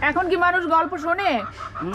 এখন কি মানুষ গল্প শোনে?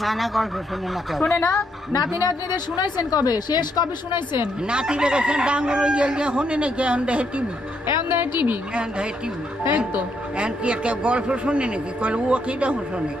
না না গল্প শুনে না কেউ। শোনে না? নাতি নাতনিদের শুনাইছেন কবে? শেষ কবে শুনাইছেন? নাতি লেগেছেন ডাঙ্গর ওই ইয়ে ইয়ে শুনে নাকি এখন দেখে টিভি। এখন দেখে টিভি? এখন দেখে টিভি। এই তো। এখন কি আর কেউ গল্প শুনে নাকি? কল ও কি দেখো শুনে?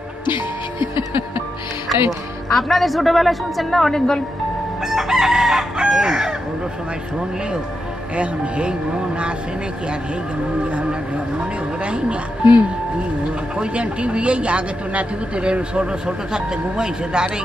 এই, আপনাদের ছোটবেলায় শুনছেন না অনেক গল্প? এই সময় শুনলেও এখন হেই মন আসে নাকি আর হেই মন এখন মনে ওরাই না হুম কই যেন টিভি এই আগে তো নাতি ভিতরে ছোট ছোট থাকতে ঘুমাইছে দাঁড়ে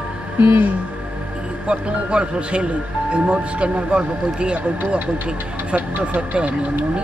কত গল্প ছেলে এই মরিচ কেনার গল্প কইতে এখন বুয়া কইতে সত্য সত্য মনে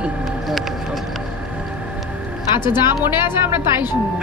আচ্ছা যা মনে আছে আমরা তাই শুনব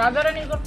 রাজারানীর গল্প।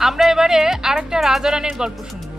আমরা এবারে আরেকটা রাজারানীর গল্প শুনব।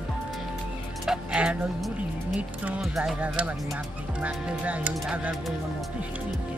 নিত্য যায় রাজা বাড়ি মারতে মারতে যায় ওই রাজার অফিস নিতে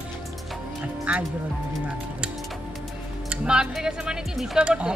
আজ বুড়ি মারতে গেছে মাগতে গেছে মানে কি? ভিক্ষা করতে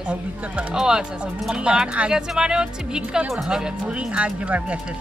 ও- আচ্ছা আচ্ছা। মাগতে গেছে মানে হচ্ছে ভিক্ষা করতে গেছে। বুড়ি আজ যেবার গেছে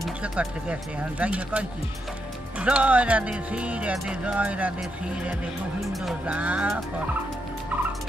ভিক্ষা করতে গেছে। যাইয়া কয় কি? জয় রাধে শ্রী রাধে জয় রাধে শ্রী রাধে গোবিন্দ যা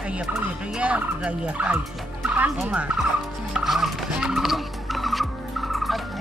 আইয়া কইয়া টইয়া যাইয়া খাইছে ওমা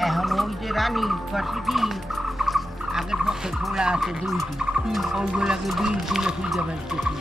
এখন ওই যে রানী করছে আগের পক্ষে খোলা আছে দুইটি ওইগুলাকে বীজ দিয়ে খুঁজে বেড়তেছি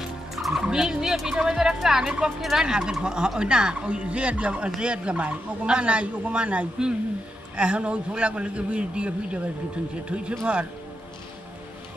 বীজ দিয়ে পিঠা ভেজে রাখছে আগের পক্ষে রানী আগের ওই না ওই জেট জেট গামাই ওগুমা নাই ওগুমা নাই এখন ওই ফোলাগুলিকে বীজ দিয়ে ফিটে বেড়তে থইছে থইছে ভর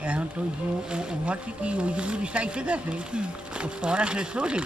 এখন তো ওই যে- ও- ও ভরছে কি ওই যে বুড়ি সাইতে গেছে হুম। ও তরা সে সরে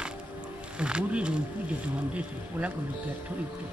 ওই বুড়ির ওই পুজো ধন দিয়েছে ফোলাগুলিকে থইতে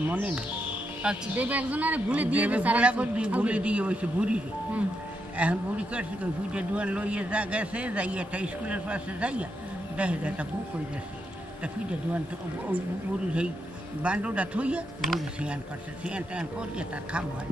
মনে নেই। আচ্ছা দেবে একজন আরে ভুলে দিয়ে দেবে দিয়েছে আর ফোলাগুলি দিয়ে ভুলে দিয়ে ওইছে বুড়িরে হুম। এখন বুড়ি করছে ওই ফুটে ধোয়ান লইয়ে যা গেছে যাই একটা স্কুলের পাশে যাইয়া দেখে যে একটা বুক হয়ে গেছে তা ফিটে ধোয়ান তো ও- ওই বুড়ি সেই বান্ডুটা থইয়া বুড়ি সিয়ান করছে সিয়ান টান করিয়ে তার খাম হয়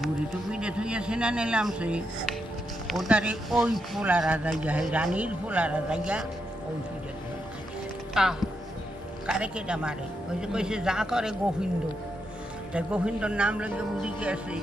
বুড়ি তো ফিটে থইয়া সিনা নিলাম সে। ওটারে ওই পোলারা যাইয়া সেই রানীর পোলারা যাইয়া ওই আহ কারে কেটা মারে? ওই যে কইছে যা করে গোবিন্দ। তাই গোবিন্দর নাম লইয়ে বুড়ি গেছে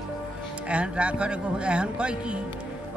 এখন যা করে এখন কয় কি?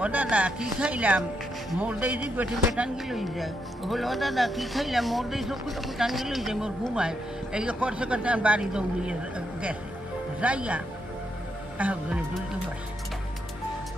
ও দাদা কি খাইলাম? মোর দেই যে বেটে বেটান গেলই যায়। বলে ও দাদা কি খাইলাম? মোর দেই চকু টকু টান গেলই যায় মোর ঘুমায় এই করছে করতে বাড়ি দৌড়িয়ে গেছে। যাইয়া এখন গেলে দুলতে বসে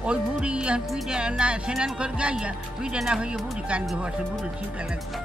ওই বুড়ি এখন পিঠে না স্নান করে গাইয়া পিঠে না হইয়া বুড়ি কানকে বসে বুড়ি চিন্তা লাগছে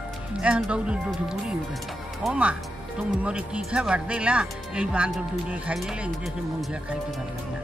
এখন দৌড়ি দুটি বুড়ি হয়ে গেছে ও মা তুমি মোরে কি খাবার দিলা এই বান্ধব দুইটাই খাইয়ে লেগে দেশে মহিলা খাইতে পারলাম না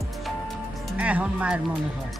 এখন মায়ের মনে হয়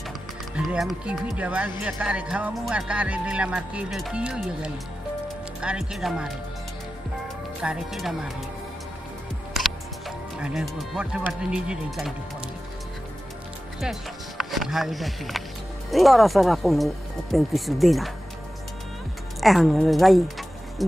আরে আমি কি ফিটে বাস দিয়ে কারে খাওয়াবো আর কারে দিলাম আর কে দে- কি হইয়ে গেল কারে কেটা মারে কারে আরে পড়তে পড়তে নিজেরই গাইতে পড়ে শেষ হ্যাঁ এটা ঠিক লড়াচড়া কোনো কেউ কিছু দিই না এখন যাই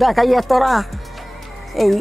দেখাইয়া তোরা এই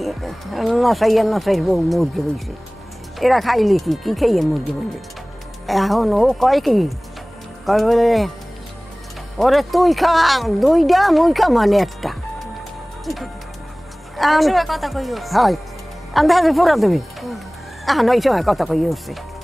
নসাইয়া নসাইর বউ মুরগি বইছে এরা খাইলে কি কি খাইয়ে মুরগি বললে এখন ও কয় কি কয় বলে ওরে তুই খা দুইটা মুই খা মানে একটা এখন একসময় দেখা পুরা দেবে এখন ওই সময় কথা কই উঠছে